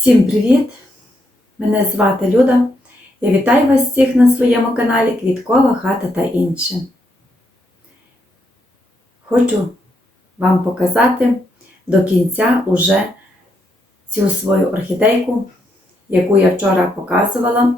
Всім привіт! Мене звати Люда. Я вітаю вас всіх на своєму каналі Квіткова хата та інше. Хочу вам показати до кінця уже цю свою орхідейку, яку я вчора показувала,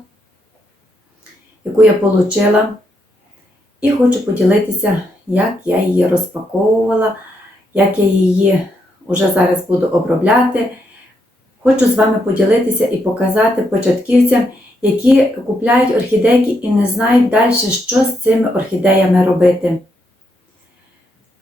яку я отримала. І хочу поділитися, як я її розпаковувала, як я її вже зараз буду обробляти. Хочу з вами поділитися і показати початківцям, які купляють орхідейки і не знають далі, що з цими орхідеями робити.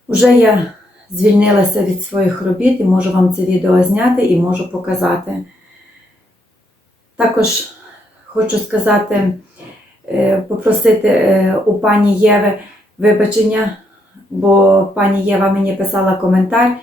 Уже я звільнилася від своїх робіт і можу вам це відео зняти і можу показати. Також хочу сказати, е, попросити е, у пані Єви вибачення, бо пані Єва мені писала коментар.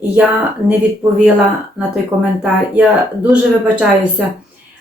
Я не відповіла на той коментар. Я дуже вибачаюся.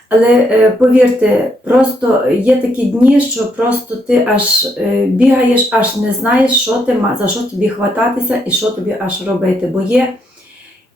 Але е, повірте, просто є такі дні, що просто ти аж е, бігаєш, аж не знаєш, що ти за що тобі хвататися і що тобі аж робити. Бо є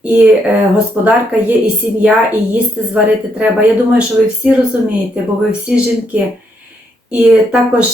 і е, господарка, є і сім'я, і їсти зварити треба. Я думаю, що ви всі розумієте, бо ви всі жінки. І також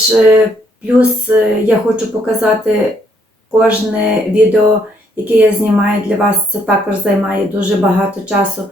плюс я хочу показати кожне відео яке я знімаю для вас, це також займає дуже багато часу.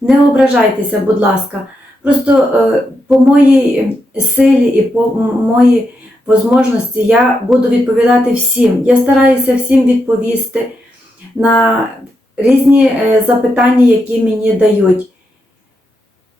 Не ображайтеся, будь ласка. Просто е, по моїй силі і по моїй можливості я буду відповідати всім. Я стараюся всім відповісти на різні е, запитання, які мені дають.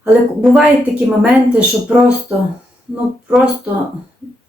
Але бувають такі моменти, що просто, ну просто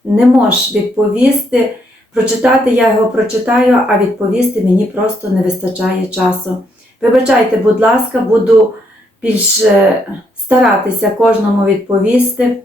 не можеш відповісти. Прочитати я його прочитаю, а відповісти мені просто не вистачає часу. Вибачайте, будь ласка, буду більше старатися кожному відповісти.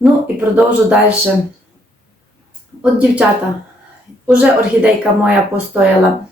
Ну і продовжу далі. От, дівчата, уже орхідейка моя постояла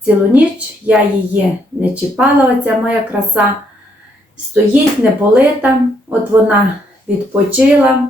цілу ніч, я її не чіпала, оця моя краса стоїть, не полита, от вона відпочила.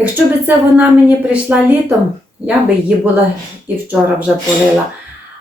Якщо б це вона мені прийшла літом, я би її була і вчора вже полила.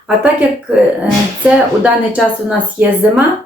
А так як е, це у даний час у нас є зима,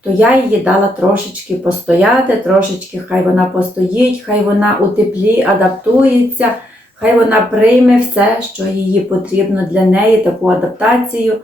то я її дала трошечки постояти, трошечки хай вона постоїть, хай вона у теплі адаптується, хай вона прийме все, що їй потрібно для неї, таку адаптацію.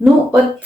Ну, от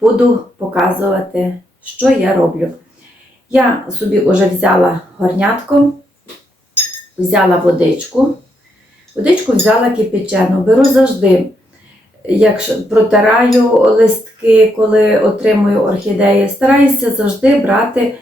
буду показувати, що я роблю. Я собі вже взяла горнятко, взяла водичку. Водичку взяла кипячену. Беру завжди, як протираю листки, коли отримую орхідеї, стараюся завжди брати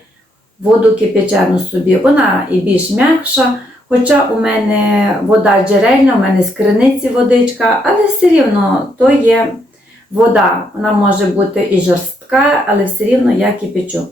воду кипячену собі. Вона і більш м'якша. Хоча у мене вода джерельна, у мене з криниці водичка, але все рівно то є вода. Вона може бути і жорстка, але все рівно я кипячу.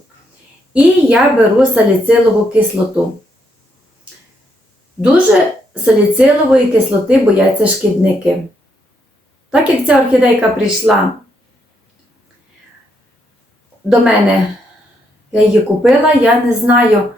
І я беру саліцилову кислоту. Дуже саліцилової кислоти бояться шкідники. Так як ця орхідейка прийшла до мене, я її купила, я не знаю,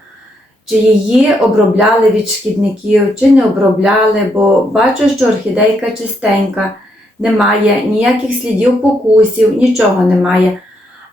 чи її обробляли від шкідників, чи не обробляли, бо бачу, що орхідейка чистенька, немає ніяких слідів покусів, нічого немає.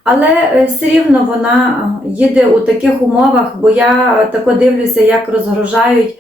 Але е, все рівно вона їде у таких умовах, бо я тако дивлюся, як розгружають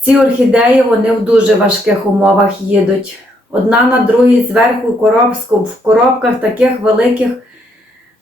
ці орхідеї, вони в дуже важких умовах їдуть. Одна на другій зверху коробську, в коробках таких великих.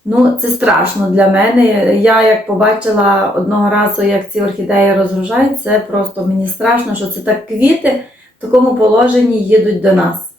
Ну, це страшно для мене. Я як побачила одного разу, як ці орхідеї розгружають, це просто мені страшно, що це так квіти в такому положенні їдуть до нас.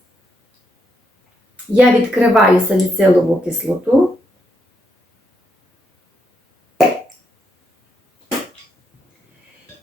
Я відкриваю саліцилову кислоту.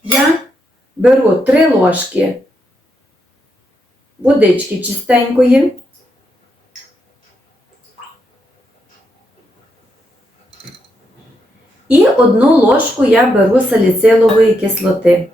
Я беру три ложки водички чистенької. І одну ложку я беру саліцилової кислоти.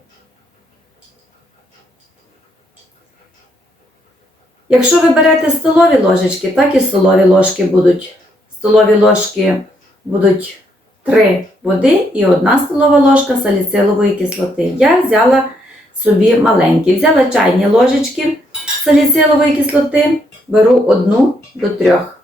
Якщо ви берете столові ложечки, так і столові ложки будуть. Столові ложки будуть 3 води і 1 столова ложка саліцилової кислоти. Я взяла собі маленькі. Взяла чайні ложечки саліцилової кислоти, беру одну до трьох.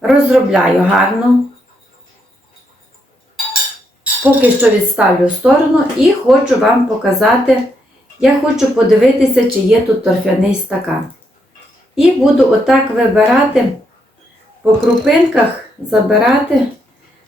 Розробляю гарно Поки що відставлю в сторону і хочу вам показати, я хочу подивитися, чи є тут торфяний стакан. І буду отак вибирати по крупинках, забирати.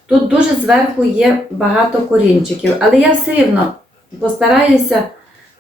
Тут дуже зверху є багато корінчиків, але я все рівно постараюся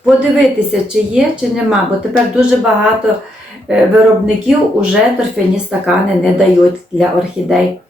подивитися, чи є, чи нема, бо тепер дуже багато е, виробників уже торфяні стакани не дають для орхідей.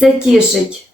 Це тішить.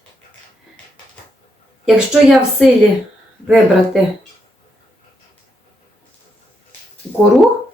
Якщо я в силі вибрати кору,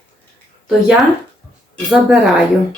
то я забираю.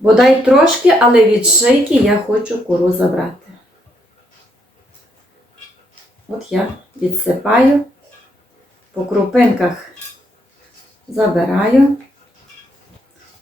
Бодай трошки, але від шийки я хочу кору забрати. От я відсипаю, по крупинках забираю.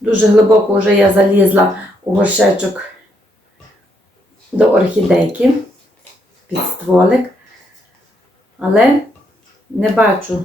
Дуже глибоко вже я залізла у горшечок до орхідейки під стволик, але не бачу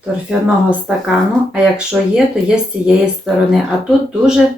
торфяного стакану, а якщо є, то є з цієї сторони. А тут дуже,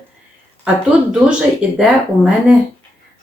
а тут дуже іде у мене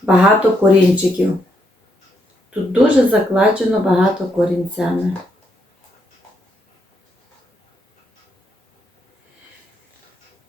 багато корінчиків. Тут дуже закладено багато корінцями.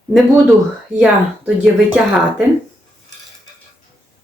Не буду я тоді витягати,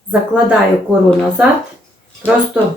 закладаю кору назад, просто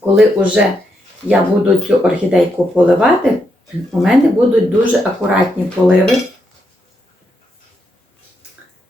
коли вже я буду цю орхідейку поливати, у мене будуть дуже акуратні поливи.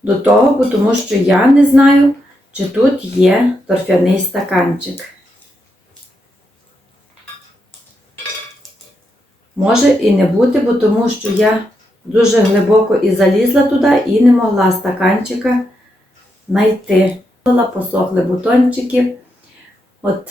До того, тому що я не знаю, чи тут є торфяний стаканчик. Може і не бути, бо тому що я дуже глибоко і залізла туди і не могла стаканчика знайти. Посохли бутончики, от,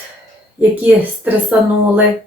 які стресанули.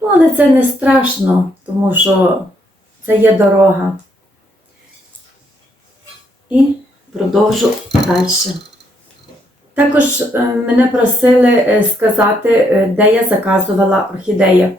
Ну, але це не страшно, тому що це є дорога. І продовжу далі. Також е, мене просили е, сказати, е, де я заказувала орхідеї.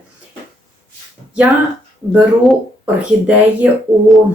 Я беру орхідеї у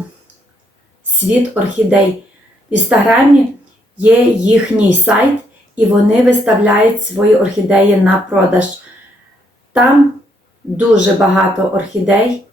світ орхідей. В інстаграмі є їхній сайт, і вони виставляють свої орхідеї на продаж. Там дуже багато орхідей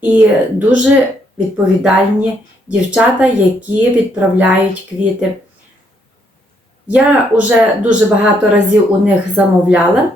і дуже відповідальні дівчата, які відправляють квіти. Я вже дуже багато разів у них замовляла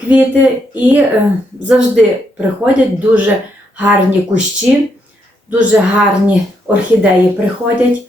квіти, і е, завжди приходять дуже гарні кущі, дуже гарні орхідеї приходять.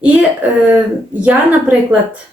І е, я, наприклад,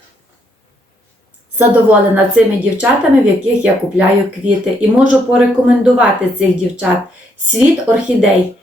задоволена цими дівчатами, в яких я купляю квіти. І можу порекомендувати цих дівчат. Світ орхідей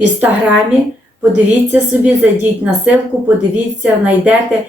в інстаграмі. Подивіться собі, зайдіть на ссылку, подивіться, знайдете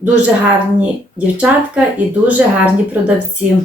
дуже гарні дівчатка і дуже гарні продавці.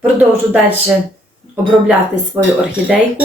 Продовжу далі обробляти свою орхідейку.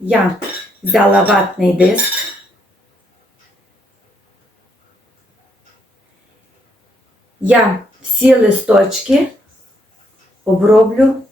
Я взяла ватний диск. Я всі листочки оброблю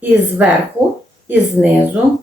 і зверху, і знизу.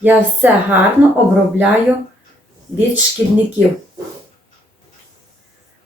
Я все гарно обробляю від шкідників.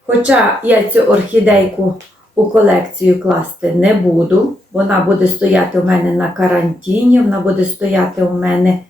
Хоча я цю орхідейку у колекцію класти не буду, вона буде стояти у мене на карантині, вона буде стояти у мене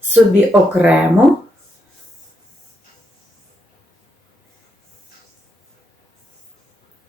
собі окремо.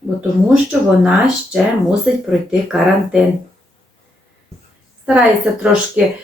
Бо тому що вона ще мусить пройти карантин. Стараюся трошки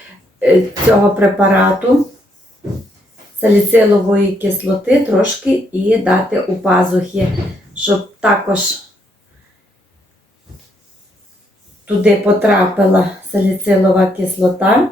е, цього препарату саліцилової кислоти трошки і дати у пазухи, щоб також туди потрапила саліцилова кислота,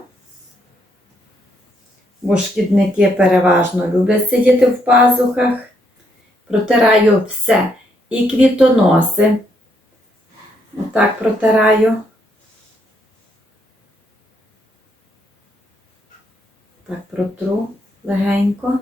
бо шкідники переважно люблять сидіти в пазухах. Протираю все. І квітоноси. Отак протираю. Так протру легенько.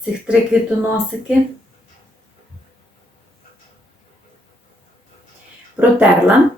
Цих три квітоносики. Протерла.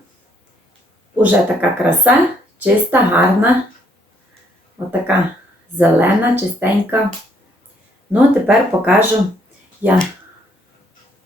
Уже така краса, чиста, гарна. Отака зелена, чистенька. Ну, тепер покажу. Я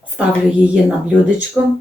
ставлю її на блюдечко.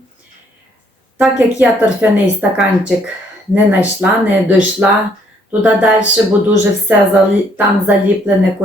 Так як я торфяний стаканчик не знайшла, не дійшла туди далі, бо дуже все там заліплене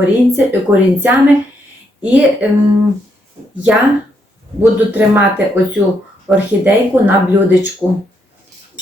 корінцями. І ем, я буду тримати оцю орхідейку на блюдечку.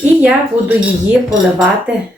І я буду її поливати.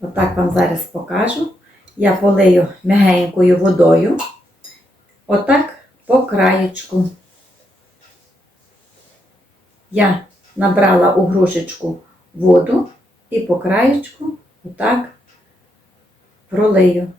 Отак вам зараз покажу. Я полию м'ягенькою водою. Отак по краєчку. Я набрала у грушечку воду і по краєчку отак пролию.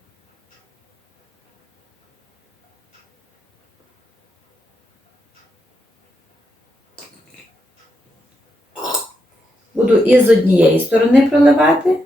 Буду і з однієї сторони проливати,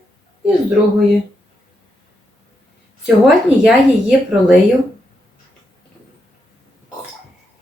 і з другої. Сьогодні я її пролию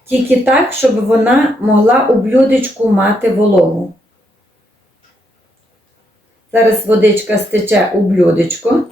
тільки так, щоб вона могла у блюдечку мати вологу. Зараз водичка стече у блюдечко.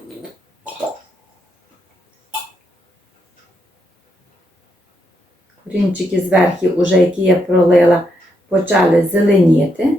Корінчики зверху, уже, які я пролила, почали зеленіти.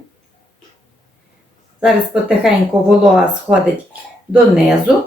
Зараз потихеньку волога сходить донизу.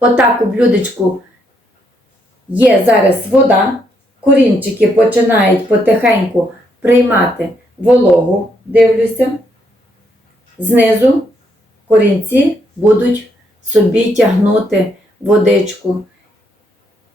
Отак у блюдечку є зараз вода. Корінчики починають потихеньку приймати вологу, дивлюся. Знизу корінці будуть собі тягнути водичку.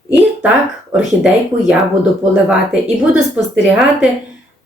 І так орхідейку я буду поливати. І буду спостерігати,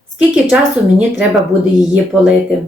скільки часу мені треба буде її полити.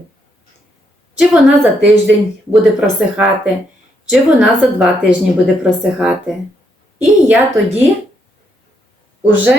Чи вона за тиждень буде просихати, чи вона за два тижні буде просихати. І я тоді уже,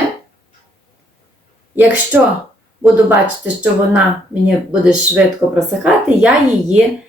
якщо буду бачити, що вона мені буде швидко просихати, я її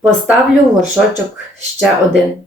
поставлю в горшочок ще один,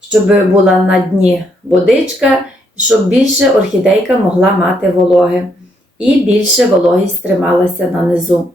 щоб була на дні водичка, щоб більше орхідейка могла мати вологи і більше вологість трималася на низу.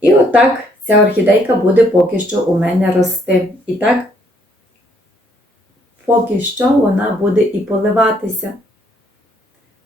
І отак ця орхідейка буде поки що у мене рости. І так, поки що вона буде і поливатися.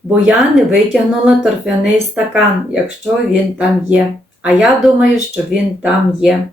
Бо я не витягнула торфяний стакан, якщо він там є. А я думаю, що він там є.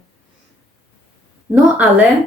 Ну, але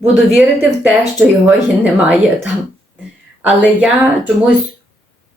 буду вірити в те, що його і немає там. Але я чомусь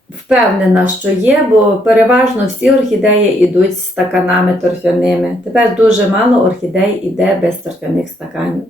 впевнена, що є, бо переважно всі орхідеї йдуть з стаканами торфяними. Тепер дуже мало орхідей іде без торфяних стаканів.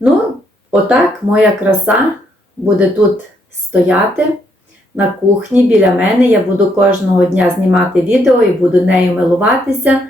Ну, отак моя краса буде тут стояти на кухні біля мене. Я буду кожного дня знімати відео і буду нею милуватися,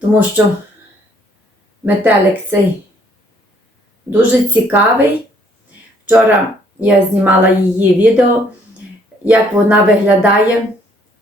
тому що метелик цей дуже цікавий. Вчора я знімала її відео, як вона виглядає.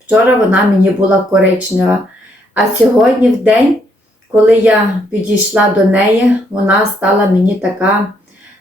Вчора вона мені була коричнева. А сьогодні, в день, коли я підійшла до неї, вона стала мені така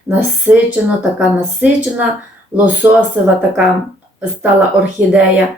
насичена, така насичена, лососова така стала орхідея.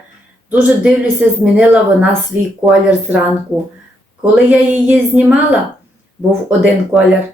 Дуже дивлюся, змінила вона свій колір зранку. Коли я її знімала, був один колір.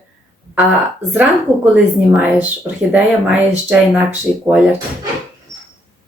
А зранку, коли знімаєш, орхідея має ще інакший колір.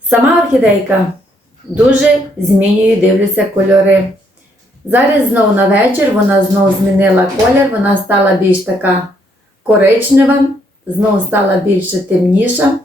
Сама орхідейка дуже змінює, дивлюся кольори. Зараз знову на вечір вона знову змінила колір, вона стала більш така коричнева, знову стала більше темніша.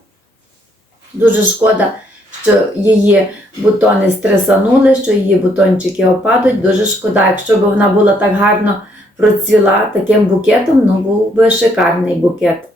Дуже шкода, що її бутони стресанули, що її бутончики опадуть. Дуже шкода. Якщо б вона була так гарно процвіла таким букетом, ну був би шикарний букет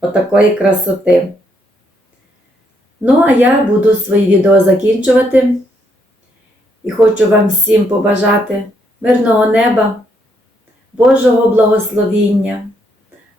отакої красоти. Ну, а я буду свої відео закінчувати. І хочу вам всім побажати мирного неба, Божого благословіння,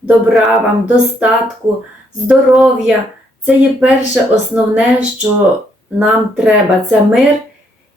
добра вам, достатку, здоров'я. Це є перше основне, що нам треба. Це мир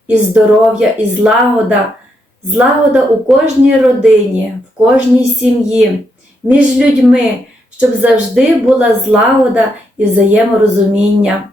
і здоров'я, і злагода. Злагода у кожній родині, в кожній сім'ї, між людьми, щоб завжди була злагода і взаєморозуміння.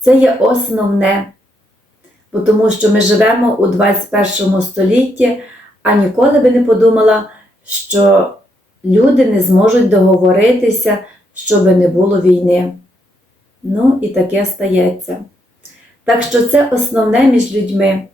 Це є основне, бо тому що ми живемо у 21 столітті, а ніколи би не подумала, що люди не зможуть договоритися, щоб не було війни. Ну і таке стається. Так що це основне між людьми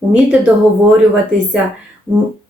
уміти договорюватися,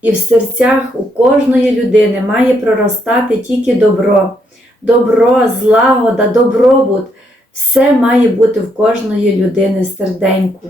і в серцях у кожної людини має проростати тільки добро. Добро, злагода, добробут. Все має бути в кожної людини серденьку.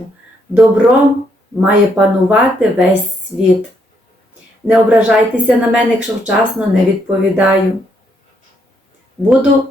Добром має панувати весь світ. Не ображайтеся на мене, якщо вчасно не відповідаю. Буду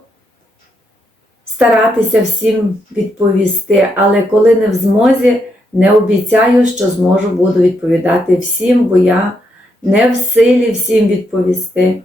старатися всім відповісти, але коли не в змозі, не обіцяю, що зможу буду відповідати всім, бо я не в силі всім відповісти.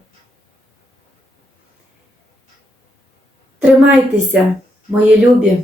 Тримайтеся, мої любі,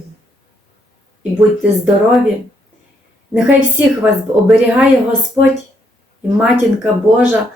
і будьте здорові. Нехай всіх вас оберігає Господь і матінка Божа,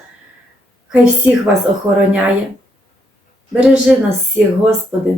хай всіх вас охороняє. Бережи нас всіх, Господи,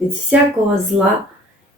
від всякого зла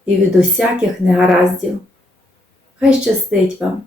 і від усяких негараздів. Хай щастить вам.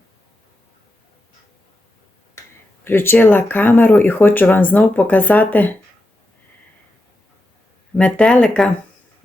Включила камеру і хочу вам знову показати метелика,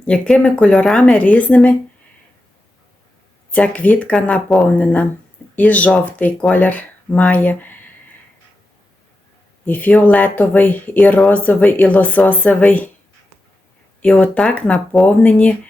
якими кольорами різними ця квітка наповнена. І жовтий колір має, і фіолетовий, і розовий, і лососовий. І отак наповнені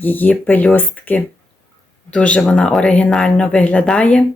її пелюстки. Дуже вона оригінально виглядає.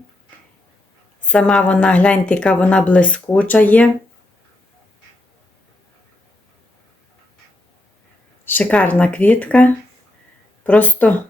Сама вона, гляньте, яка вона блискуча є. Шикарна квітка. Просто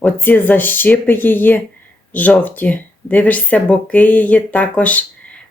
оці защіпи її жовті. Дивишся, боки її також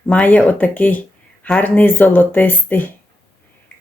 має отакий гарний золотистий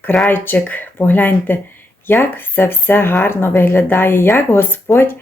крайчик. Погляньте, як це все гарно виглядає, як Господь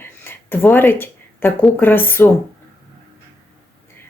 творить таку красу.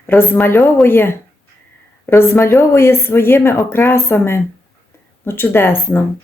Розмальовує, розмальовує своїми окрасами. Ну, чудесно,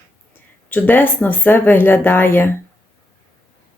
чудесно все виглядає.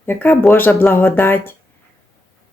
Яка Божа благодать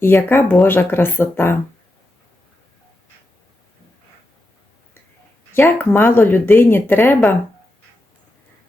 і яка Божа красота. Як мало людині треба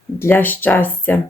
для щастя.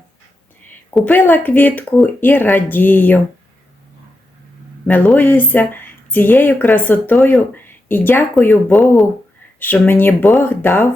Купила квітку і радію. Милуюся цією красотою і дякую Богу, що мені Бог дав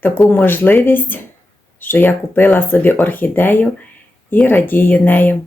таку можливість, що я купила собі орхідею і радію нею.